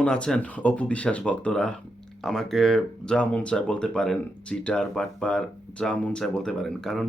কেমন আছেন অপু বিশ্বাস ভক্তরা? আমাকে যা মন চায় বলতে পারেন, চিটার, বাটপার, যা মন চায় বলতে পারেন। কারণ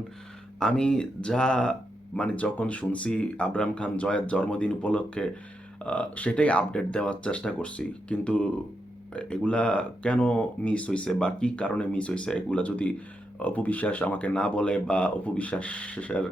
আমি যা মানে যখন শুনছি আবরাম খান জয়ের জন্মদিন উপলক্ষে সেটাই আপডেট দেওয়ার চেষ্টা করছি। কিন্তু এগুলা কেন মিস হয়েছে বা কি কারণে মিস হয়েছে এগুলা যদি অপু বিশ্বাস আমাকে না বলে বা অপু বিশ্বাসের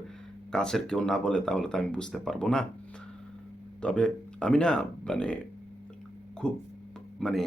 কাছের কেউ না বলে, তাহলে তো আমি বুঝতে পারব না। তবে আমি না মানে খুব মানে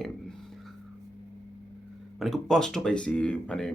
মানে খুব কষ্ট পাইছি। মানে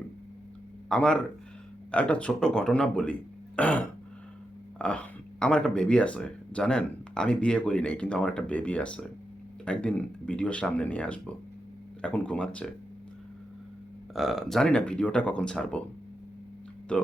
আমার একটা ছোট্ট ঘটনা বলি। আমার একটা বেবি আছে, জানেন? আমি বিয়ে করি নাই, কিন্তু আমার একটা বেবি আছে। একদিন ভিডিওর সামনে নিয়ে আসব। এখন ঘুমাচ্ছে। জানি না ভিডিওটা কখন ছাড়বো। তো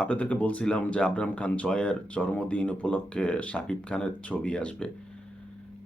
আপনাদেরকে বলছিলাম যে আবরাম খান জয়ের জন্মদিন উপলক্ষে শাকিব খানের ছবি আসবে।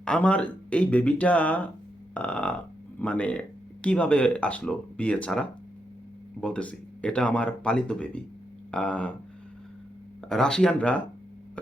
আমার এই বেবিটা মানে কীভাবে আসলো বিয়ে ছাড়া? বলতেছি, এটা আমার পালিত বেবি রাশিয়ানরা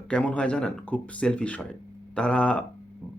কেমন হয় জানেন? খুব সেলফিশ হয়। তারা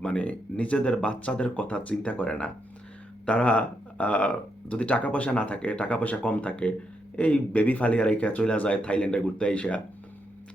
মানে নিজেদের বাচ্চাদের কথা চিন্তা করে না। তারা যদি টাকা পয়সা না থাকে, টাকা পয়সা কম থাকে, এই বেবি ফালিয়া রেখে চলে যায় থাইল্যান্ডে ঘুরতে আইসা।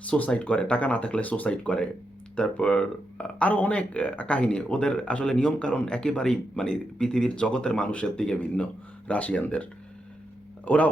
সোসাইড করে, টাকা না থাকলে সোসাইড করে। তারপর আরও অনেক কাহিনী। ওদের আসলে নিয়ম কারণ একেবারেই মানে পৃথিবীর জগতের মানুষের দিকে ভিন্ন, রাশিয়ানদের। ওরা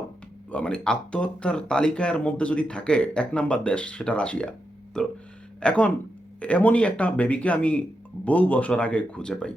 মানে আত্মহত্যার তালিকার মধ্যে যদি থাকে, এক নাম্বার দেশ সেটা রাশিয়া। তো এখন এমনই একটা বেবিকে আমি বহু বছর আগে খুঁজে পাই।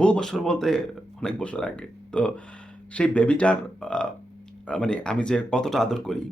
বহু বছর বলতে অনেক বছর আগে। তো সেই বেবিটার মানে আমি যে কতটা আদর করি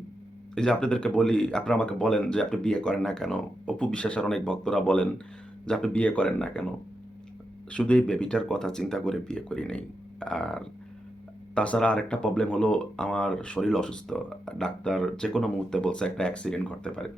এই যে আপনাদেরকে বলি, আপনারা আমাকে বলেন যে আপনি বিয়ে করেন না কেন? অপু বিশ্বাসের অনেক ভক্তরা বলেন যে আপনি বিয়ে করেন না কেন? শুধু এই বেবিটার কথা চিন্তা করে বিয়ে করি নেই। আর তাছাড়া আরেকটা প্রবলেম হলো, আমার শরীর অসুস্থ। ডাক্তার যে কোনো মুহূর্তে বলছে একটা অ্যাক্সিডেন্ট ঘটতে পারে।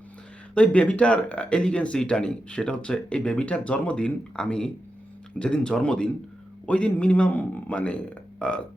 তো এই বেবিটার এলিগেন্স এইটা নেই। সেটা হচ্ছে, এই বেবিটার জন্মদিন, আমি যেদিন জন্মদিন, ওই দিন মিনিমাম মানে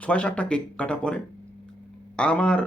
ছয় সাতটা কেক কাটা পরে আমার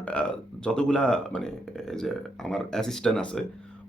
যতগুলা মানে যে আমার অ্যাসিস্ট্যান্ট আছে,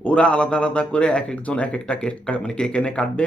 ওরা আলাদা আলাদা করে এক একজন এক একটা কেক মানে কেক এনে কাটবে,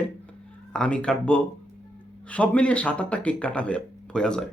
আমি কাটবো, সব মিলিয়ে সাত আটটা কেক কাটা হয়ে হয়ে যায়।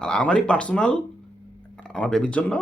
আর আমারই পার্সোনাল আমার বেবির জন্য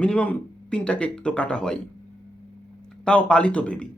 মিনিমাম তিনটা কেক তো কাটা হয়। তাও পালিত বেবি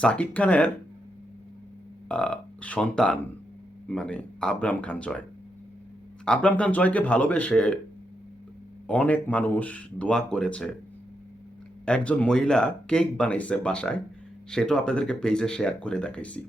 সাকিব খানের সন্তান মানে আবরাম খান জয়। আবরাম খান জয়কে ভালোবেসে অনেক মানুষ দোয়া করেছে। একজন মহিলা কেক বানাইছে বাসায়, সেটাও আপনাদেরকে পেজে শেয়ার করে দেখাইছি।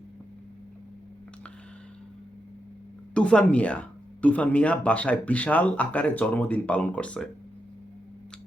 তুফান মিয়া তুফান মিয়া বাসায় বিশাল আকারে জন্মদিন পালন করছে।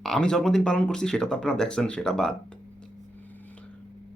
আমি জন্মদিন পালন করছি, সেটা তো আপনারা দেখছেন, সেটা বাদ।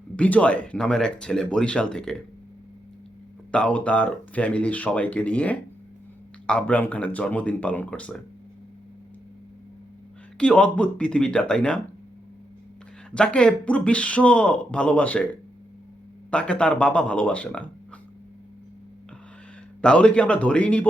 বিজয় নামের এক ছেলে বরিশাল থেকে, তাও তার ফ্যামিলির সবাইকে নিয়ে আব্রাহাম খানের জন্মদিন পালন করছে। কি অদ্ভুত পৃথিবীটা, তাই না? যাকে পুরো বিশ্ব ভালোবাসে, তাকে তার বাবা ভালোবাসে না। তাহলে কি আমরা ধরেই নিব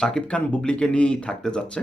সাকিব খান বুবলিকে নিয়েই থাকতে যাচ্ছে?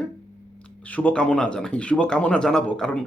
শুভকামনা জানাই। শুভকামনা জানাব কারণ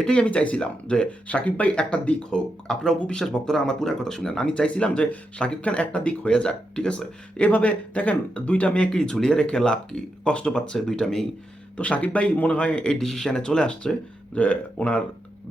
এটাই আমি চাইছিলাম যে শাকিব ভাই একটা দিক হোক। আপনারা উপবিশ্বাস ভক্তরা আমার পুরো কথা শুনেন। আমি চাইছিলাম যে সাকিব খান একটা দিক হয়ে যাক, ঠিক আছে? এভাবে দেখেন, দুইটা মেয়েকেই ঝুলিয়ে রেখে লাভ কি? কষ্ট পাচ্ছে দুইটা মেয়েই। তো শাকিব ভাই মনে হয় এই ডিসিশনে চলে আসছে যে ওনার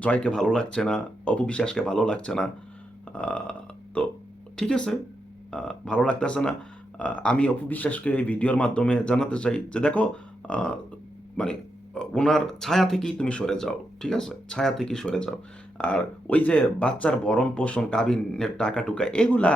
জয়কে ভালো লাগছে না, অপবিশ্বাসকে ভালো লাগছে না। তো ঠিক আছে ভালো লাগতেছে না। আমি অপবিশ্বাসকে এই ভিডিওর মাধ্যমে জানাতে চাই যে দেখো মানে ওনার ছায়া থেকেই তুমি সরে যাও, ঠিক আছে? ছায়া থেকেই সরে যাও। আর ওই যে বাচ্চার ভরণ পোষণ, কাবিনের টাকা টুকা, এগুলা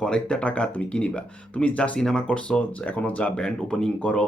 করেক্টা টাকা তুমি কিনিবা। তুমি যা সিনেমা করছ, এখনও যা ব্যান্ড ওপেনিং করো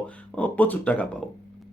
প্রচুর টাকা পাও।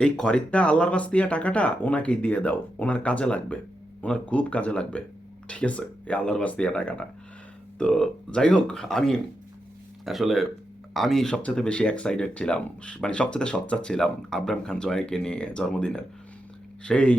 এই খরিদটা আল্লাহর বাস্তিয়া টাকাটা ওনাকেই দিয়ে দাও। ওনার কাজে লাগবে। ওনার খুব কাজে লাগবে, ঠিক আছে? এই আল্লাহর বাস্তিয়া টাকাটা। তো যাই হোক, আমি আসলে আমি সবচেয়ে বেশি এক্সাইটেড ছিলাম মানে সবচেয়ে সচ্চার ছিলাম আবরাম খান জয়কে নিয়ে জন্মদিনের। সেই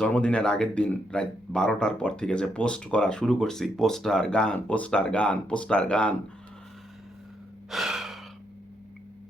জন্মদিনের আগের দিন রাত বারোটার পর থেকে যে পোস্ট করা শুরু করছি পোস্টার গান পোস্টার গান পোস্টার গান।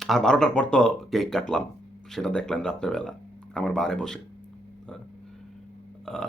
আর বারোটার পর তো কেক কাটলাম, সেটা দেখলেন রাত্রেবেলা, আমার বারে বসে।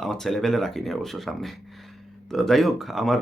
আমার ছেলেবেলে রাখিনি অবশ্য সামনে। তো যাই হোক, আমার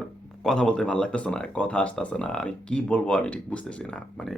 কথা বলতে ভালো লাগতেছে না, কথা আসতেছে না, আমি কি বলব আমি ঠিক বুঝতেছি না মানে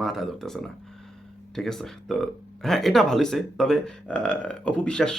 মাথা ধরতেছে না, ঠিক আছে? তো হ্যাঁ এটা ভালো হয়েছে, তবে অপু বিশ্বাস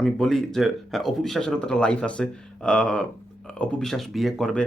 আমি বলি যে হ্যাঁ অপু বিশ্বাসেরও তো একটা লাইফ আছে অপু বিশ্বাস বিয়ে করবে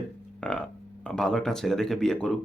ভালো একটা ছেলে দেখে বিয়ে করুক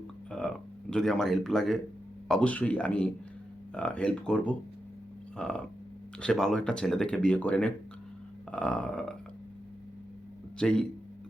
যদি আমার হেল্প লাগে, অবশ্যই আমি হেল্প করব সে ভালো একটা ছেলে দেখে বিয়ে করে নেক যেই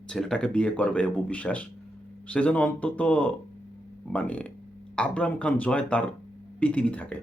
ছেলেটাকে বিয়ে করবে অপু বিশ্বাস, সে যেন অন্তত মানে আবরাম খান জয় তার পৃথিবী থাকে।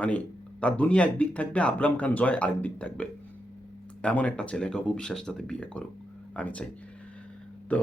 মানে তার দুনিয়া একদিক থাকবে, আবরাম খান জয় আরেক দিক থাকবে। এমন একটা ছেলেকে অপু বিশ্বাস যাতে বিয়ে করুক, আমি চাই। তো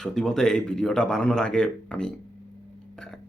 সত্যি বলতে এই ভিডিওটা বানানোর আগে আমি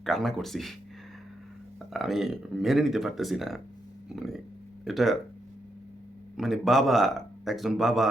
কান্না করছি। আমি মেনে নিতে পারতেছি না। মানে এটা মানে বাবা একজন বাবা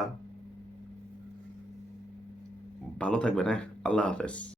ভালো থাকবে না আল্লাহ হাফেজ।